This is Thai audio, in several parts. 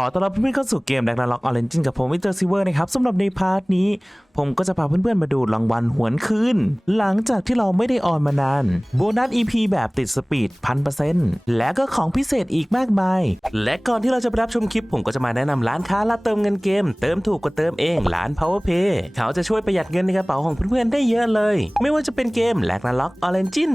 ขอต้อนรับเพื่อนๆเข้าสู่เกมแดกนาล็อกออเรนจินกับผมวิเตอร์ซิเวอร์นะครับสำหรับในพาร์ทนี้ ผมก็จะพาเพื่อนๆมาดูรางวัลหวนคืน หลังจากที่เราไม่ได้ออนมานาน โบนัส EP แบบติดสปีดพันเปอร์เซ็นต์และก็ของพิเศษอีกมากมาย และก่อนที่เราจะไปรับชมคลิป ผมก็จะมาแนะนำร้านค้ารับเติมเงินเกม เติมถูกกว่าเติมเองร้าน PowerPay เขาจะช่วยประหยัดเงินในกระเป๋าของเพื่อนๆได้เยอะเลย ไม่ว่าจะเป็นเกมแลกนาล็อกออเรนจิน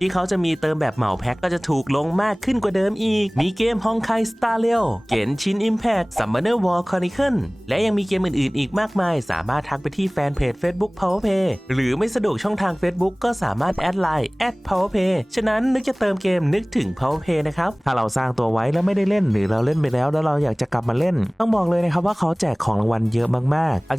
ที่เขาจะมีเติมแบบเหมาแพ็คก็จะถูกลงมากขึ้นกว่าเดิมอีก มีเกมฮองไคสตาร์เรลเกนชินอิมแพคซัมเมอร์วอลคอนิเคิลและยังมีเกมอื่นๆ อีกมากมาย สามารถทักไปที่แฟนเพจ Facebook PowerPay หรือไม่สะดวกช่องทาง Facebook ก็สามารถแอดไลน์แอด PowerPay ฉะนั้นนึกจะเติมเกมนึกถึง PowerPay นะครับ ถ้าเราสร้างตัวไว้แล้วไม่ได้เล่น หรือเราเล่นไปแล้วแล้วเราอยากจะกลับมาเล่น ต้องบอกเลยนะครับว่าเขาแจกของรางวัลเยอะมากๆเอา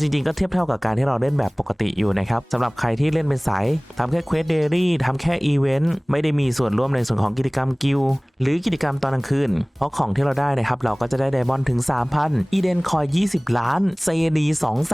จริงๆก็เทียบเท่ากับการที่เราเล่นแบบปกติอยู่นะครับสำหรับใครที่เล่นเป็นสายทำแค่เควสเดลี่ทำแค่อีเวนต์ไม่ได้มีส่วนร่วมในส่วนของกิจกรรมกิลหรือกิจกรรมตอนกลางคืนเพราะของที่เราได้นะครับเราก็จะได้ไดมอนด์ถึง3,000 อีเดนคอย 20 ล้าน เซดี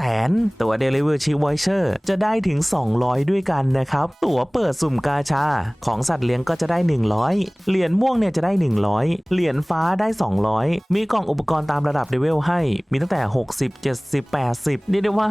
200,000 ตัวเดลิเวอร์ชิวไวเชอร์จะได้ถึง 200 ด้วยกันนะครับ ตั๋วเปิดสุ่มกาชา ของสัตว์เลี้ยงก็จะได้ 100 เหรียญม่วงเนี่ยจะได้ 100 เหรียญฟ้าได้ 200 มีกล่องอุปกรณ์ตามระดับเลเวลให้ มีตั้งแต่ 60 70 80 เรียกได้ว่า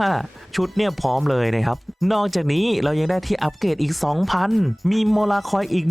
ชุดเนี่ยพร้อมเลยนะครับ นอกจากนี้เรายังได้ที่อัปเกรดอีก 2,000 มีโมลาคอยอีก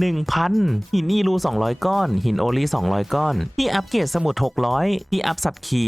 1,000 หินอีรู 200 ก้อน หินโอลี200 ก้อน ที่อัปเกรดสมุด 600 ที่อัพสัตว์คี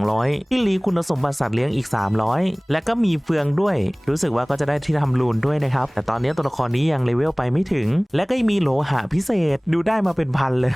200 ที่รีคุณสมบัติสัตว์เลี้ยงอีก 300 และก็มีเฟืองด้วย รู้สึกว่าก็จะได้ที่ทำรูนด้วยนะครับ แต่ตอนนี้ตัวละครนี้ยังเลเวลไปไม่ถึง และก็ยังมีโลหะพิเศษดูได้มาเป็นพันเลย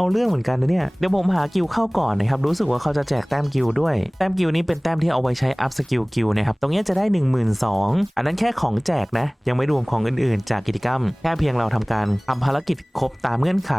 เอาเรื่องเหมือนกันนะเนี่ย เดี๋ยวผมหากิลเข้าก่อนนะครับ รู้สึกว่าเขาจะแจกแต้มกิลด้วย แต้มกิลนี้เป็นแต้มที่เอาไว้ใช้อัพสกิลกิลนะครับ ตรงนี้จะได้ 1 2 0 0 0อันนั้นแค่ของแจกนะ ยังไม่รวมของอื่นๆ จากกิจกรรม แค่เพียงเราทำการทำภารกิจครบตามเงื่อนไข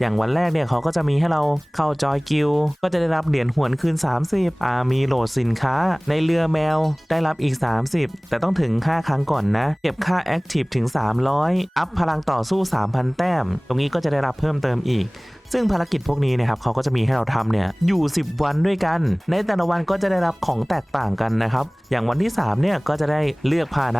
อย่างวันแรกเนี่ยเขาก็จะมีให้เราเข้าจอยกิลก็จะได้รับเหรียญหวนคืน 30อ่ามีโหลดสินค้า ในเรือแมว ได้รับอีก 30 แต่ต้องถึง 5 ครั้งก่อนนะ เก็บค่าแอคทีฟถึง 300 อัพพลังต่อสู้ 3,000 แต้ม ตรงนี้ก็จะได้รับเพิ่มเติมอีก ซึ่งภารกิจพวกนี้นะครับเขาก็จะมีให้เราทำเนี่ยอยู่ 10 วันด้วยกัน ในแต่ละวันก็จะได้รับของแตกต่างกันนะครับอย่างวันที่3เนี่ยก็จะได้เลือกพาน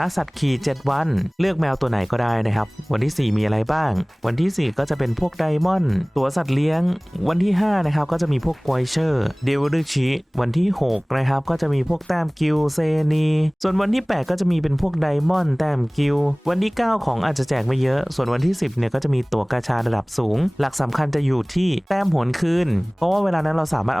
ะสัตว์ขี่ 7 วัน เลือกแมวตัวไหนก็ได้นะครับ วันที่ 4 มีอะไรบ้าง วันที่ 4 ก็จะเป็นพวกไดมอนด์ตัวสัตว์เลี้ยง วันที่5นะครับก็จะมีพวกไกวเชอร์เดวิลชิวันที่6นะครับก็จะมีพวกแต้มกิลเซนีส่วนวันที่ 8 ก็จะมีเป็นพวกไดมอนด์แต้มกิลวันที่ 9 ของอาจจะแจกไม่เยอะ ส่วนวันที่ 10เนี่ยก็จะมีตัวกาชาระดับสูง หลักสำคัญจะอยู่ที่แต้มหวนคืน เพราะว่าเวลานั้นเราสามารถเอ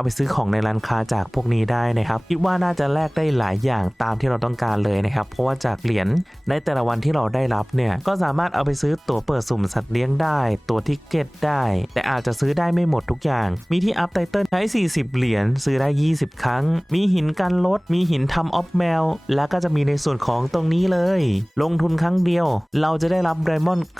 าไปซื้อของในร้านค้าจากพวกนี้ได้นะครับ คิดว่าน่าจะแลกได้หลายอย่างตามที่เราต้องการเลยนะครับ เพราะว่าจากเหรียญในแต่ละวันที่เราได้รับเนี่ย ก็สามารถเอาไปซื้อตั๋วเปิดสุ่มสัตว์เลี้ยงได้ ตั๋วทิกเก็ตได้ แต่อาจจะซื้อได้ไม่หมดทุกอย่าง มีที่อัพไตเติลใช้ 40 เหรียญซื้อได้ 20 ครั้ง มีหินกันลดมีหินทำออฟแมว แล้วก็จะมีในส่วนของตรงนี้เลย ลงทุนครั้งเดียว เราจะได้รับไดมอนด์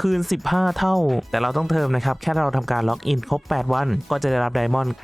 คืน 15 เท่า แต่เราต้องเติมนะครับ แค่เราทำการล็อกอินครบ 8 วัน ก็จะได้รับไดมอนด์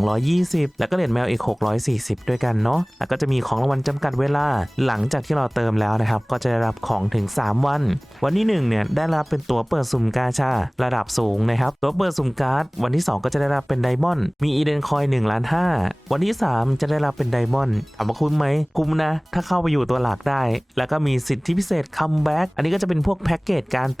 9,220 แล้วก็เหรียญแมวอีก 640 ด้วยกันเนาะ แล้วก็จะมีของรางวัลจำกัดเวลา หลังจากที่เราเติมแล้วนะครับ ก็จะได้รับของถึง 3 วัน วันที่ 1 เนี่ย ได้รับเป็นตัวเปิดสุ่มกาชา ระดับสูงนะครับ ตัวเปิดสุ่มการ์ด วันที่ 2 ก็จะได้รับเป็นไดมอนด์ มีอีเดนคอย1ล้าน5วันที่ 3 จะได้รับเป็นไดมอนด์ ถามว่าคุ้มไหม คุ้มนะ ถ้าเข้าไปอยู่ตัวหลักได้ แล้วก็มีสิทธิพิเศษคัมแบ็กอันนี้ก็จะเป็นพวกแพ็กเกจการเ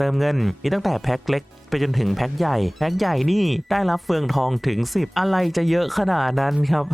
ติมเงิน มีตั้งแต่แพ็คเล็ก ไปจนถึงแพ็คใหญ่ แพ็คใหญ่นี่ได้รับเฟืองทองถึง 10 อะไรจะเยอะขนาดนั้นครับ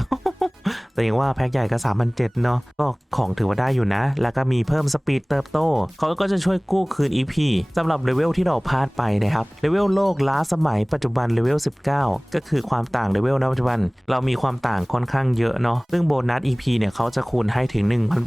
แต่ยังว่าแพ็คใหญ่ก็3 0 0เนาะก็ของถือว่าได้อยู่นะ แล้วก็มีเพิ่มสปีดเติบโตเขาก็จะช่วยกู้คืน EP สำหรับเลเวลที่เราพลาดไปนะครับเลเวลโลกล้าสมัยปัจจุบันเลเวล19 ก็คือความต่างเลเวลณปัจจุบัน เรามีความต่างค่อนข้างเยอะเนาะซึ่งโบนัส EP เนี่ยเขาจะคูณให้ถึง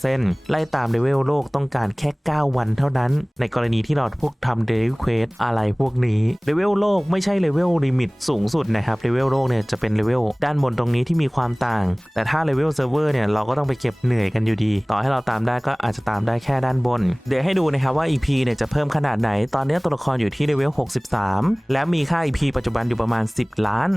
1,000%ไล่ตามเลเวลโลกต้องการแค่ 9 วันเท่านั้น ในกรณีที่เราพวกทำเดลิเควสอะไรพวกนี้เลเวลโลกไม่ใช่เลเวลลิมิตสูงสุดนะครับเลเวลโลกเนี่ยจะเป็นเลเวลด้านบนตรงนี้ที่มีความต่าง แต่ถ้าเลเวลเซิร์ฟเวอร์เนี่ยเราก็ต้องไปเก็บเหนื่อยกันอยู่ดี ต่อให้เราตามได้ก็อาจจะตามได้แค่ด้านบน เดี๋ยวให้ดูนะครับว่า EP เนี่ยจะเพิ่มขนาดไหน ตอนนี้ตัวละครอยู่ที่เลเวล 63 และมีค่า EP ปัจจุบันอยู่ประมาณ 10 ล้าน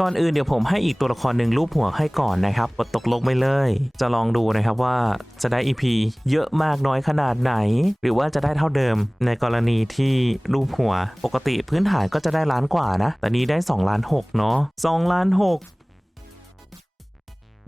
ก่อนอื่นเดี๋ยวผมให้อีกตัวละครหนึ่งรูปหัวให้ก่อนนะครับกดตกลงไปเลย จะลองดูนะครับว่าจะได้ EP เยอะมากน้อยขนาดไหน หรือว่าจะได้เท่าเดิม ในกรณีที่รูปหัว ปกติพื้นฐานก็จะได้ล้านกว่านะแต่นี้ได้ 2 ล้าน6เนาะ2ล้าน6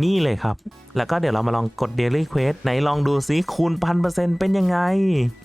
นี่เลยครับ แล้วก็เดี๋ยวเรามาลองกด Daily Quest ไหนลองดูซิคูณพันเปอร์เซ็นต์เป็นยังไง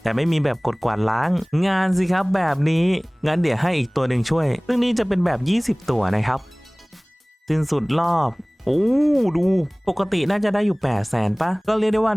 แต่ไม่มีแบบกดกวาดล้าง งานสิครับแบบนี้ งั้นเดี๋ยวให้อีกตัวหนึ่งช่วย ซึ่งนี่จะเป็นแบบ 20 ตัวนะครับสิ้นสุดรอบ โอ้ ดู ปกติน่าจะได้อยู่ 8 0 0แสนปะ ก็เรียกได้ว่า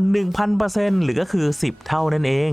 1,000%หรือก็คือ 10 เท่านั่นเอง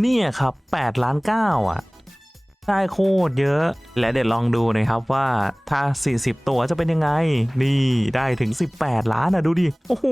เนี่ยครับ 8 ล้าน 9 อะ ได้โคตรเยอะ และเดี๋ยวลองดูนะครับว่าถ้า 40 ตัวจะเป็นยังไง นี่ได้ถึง 18 ล้านอะดูดิ โอ้โห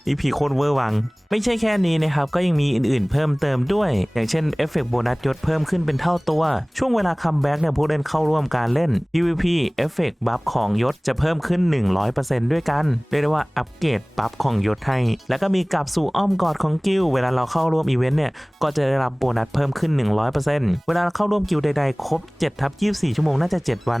อีพีโคตรเวอร์วัง ไม่ใช่แค่นี้นะครับ ก็ยังมีอื่นๆ เพิ่มเติมด้วย อย่างเช่นเอฟเฟกต์โบนัสยศเพิ่มขึ้นเป็นเท่าตัว ช่วงเวลาคัมแบ็กเนี่ยผู้เล่นเข้าร่วมการเล่น PVP เอฟเฟกต์บัฟของยศจะเพิ่มขึ้น 100%ด้วยกันเรียกได้ว่าอัปเกรดบัฟของยศให้ แล้วก็มีกลับสู่อ้อมกอดของกิลเวลาเราเข้าร่วมอีเวนต์เนี่ยก็จะได้รับโบนัสเพิ่มขึ้น 100%เวลาเราเข้าร่วมกิลด์ใดๆครบ7ทับ24 ชั่วโมงน่าจะ 7 วัน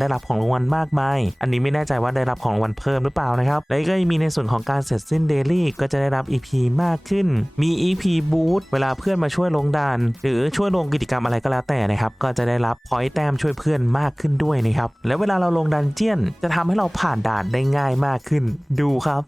ได้รับของรางวัลมากมาย อันนี้ไม่แน่ใจว่าได้รับของรางวัลเพิ่มหรือเปล่านะครับ แล้วก็มีในส่วนของการเสร็จสิ้นเดลี่ก็จะได้รับ EP มากขึ้น มี EP บูทเวลาเพื่อนมาช่วยลงดาน หรือช่วยลงกิจกรรมอะไรก็แล้วแต่นะครับ ก็จะได้รับพอยต์แต้มช่วยเพื่อนมากขึ้นด้วยนะครับ แล้วเวลาเราลงดันเจียน จะทำให้เราผ่านด่านได้ง่ายมากขึ้น ดูครับ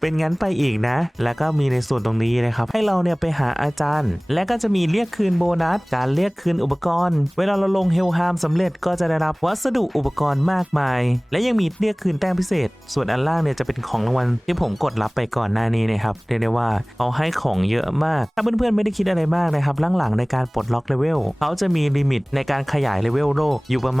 เป็นงั้นไปอีกนะ แล้วก็มีในส่วนตรงนี้นะครับ ให้เราเนี่ยไปหาอาจารย์ และก็จะมีเรียกคืนโบนัส การเรียกคืนอุปกรณ์ เวลาเราลงเฮลฮามสำเร็จก็จะได้รับวัสดุอุปกรณ์มากมาย และยังมีเรียกคืนแต้มพิเศษ ส่วนอันล่างเนี่ยจะเป็นของรางวัลที่ผมกดรับไปก่อนหน้านี้นะครับเรียกได้ว่าเขาให้ของเยอะมาก ถ้าเพื่อนๆไม่ได้คิดอะไรมากนะครับหลังๆในการปลดล็อกเลเวลเขาจะมีลิมิตในการขยายเลเวลโลกอยู่ประ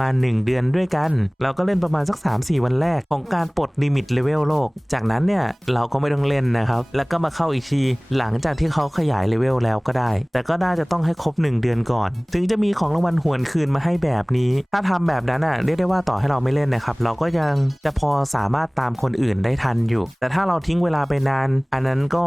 มาณ 1 เดือนด้วยกัน เราก็เล่นประมาณสัก 3-4 วันแรกของการปลดลิมิตเลเวลโลก จากนั้นเนี่ยเราก็ไม่ต้องเล่นนะครับ แล้วก็มาเข้าอีกทีหลังจากที่เขาขยายเลเวลแล้วก็ได้ แต่ก็น่าจะต้องให้ครบ 1 เดือนก่อน ถึงจะมีของรางวัลหวนคืนมาให้แบบนี้ ถ้าทำแบบนั้นอะเรียกได้ว่าต่อให้เราไม่เล่นนะครับ เราก็ยังจะพอสามารถตามคนอื่นได้ทันอยู่ แต่ถ้าเราทิ้งเวลาไปนาน อันนั้นก็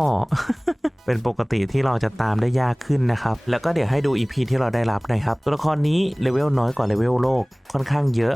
เป็นปกติที่เราจะตามได้ยากขึ้นนะครับ แล้วก็เดี๋ยวให้ดู EP ที่เราได้รับนะครับ ตัวละครนี้เลเวลน้อยกว่าเลเวลโลกค่อนข้างเยอะ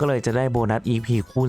ก็เลยจะได้โบนัส EP คูณ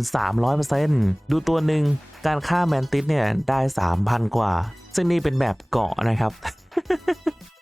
300%ดูตัวหนึ่ง การฆ่าแมนติสเนี่ยได้ 3,000 กว่า ซึ่งนี่เป็นแบบเกาะนะครับ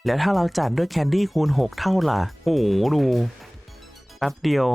แล้วถ้าเราจัดด้วยแคนดี้คูณ 6 เท่าล่ะ โอ้โหดูแป๊บเดียว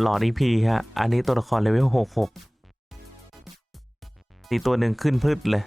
หลอด EP ฮะ อันนี้ตัวละครเลเวล 66อีกตัวหนึ่งขึ้นพืชเลย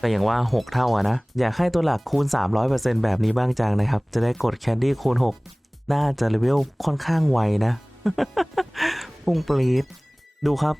ก็อย่างว่า 6 เท่าอะนะ อยากให้ตัวหลักคูณ 300%แบบนี้บ้างจังนะครับ จะได้กดแคนดี้คูณ 6 น่าจะเลเวลค่อนข้างไวนะ พุ่งปรีดดูครับ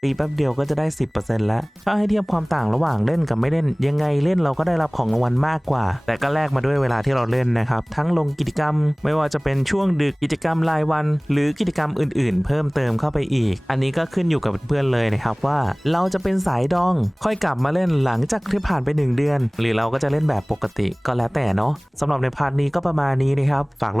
ตีแป๊บเดียวก็จะได้ 10%แล้วถ้าให้เทียบความต่างระหว่างเล่นกับไม่เล่น ยังไงเล่นเราก็ได้รับของรางวัลมากกว่า แต่ก็แลกมาด้วยเวลาที่เราเล่นนะครับ ทั้งลงกิจกรรม ไม่ว่าจะเป็นช่วงดึกกิจกรรมรายวัน หรือกิจกรรมอื่น ๆ เพิ่มเติมเข้าไปอีก อันนี้ก็ขึ้นอยู่กับเพื่อนๆเลยนะครับว่า เราจะเป็นสายดอง ค่อยกลับมาเล่นหลังจากที่ผ่านไป 1 เดือน หรือเราก็จะเล่นแบบปกติก็แล้วแต่เนาะสำหรับในพาร์ทนี้ก็ประมาณนี้นะครับฝากร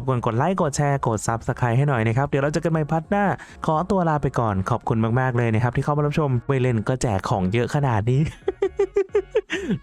บกวนกดไลค์กดแชร์กดซับสไครต์ให้หน่อยนะครับเดี๋ยวเราจะกันใหม่พาร์ทหน้า ขอตัวลาไปก่อนขอบคุณมากๆเลยนะครับที่เข้ามารับชมไม่เล่นก็แจกของเยอะขนาดนี้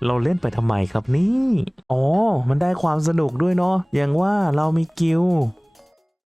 เราเล่นไปทำไมครับนี่ อ๋อ มันได้ความสนุกด้วยเนาะอย่างว่าเรามีกิล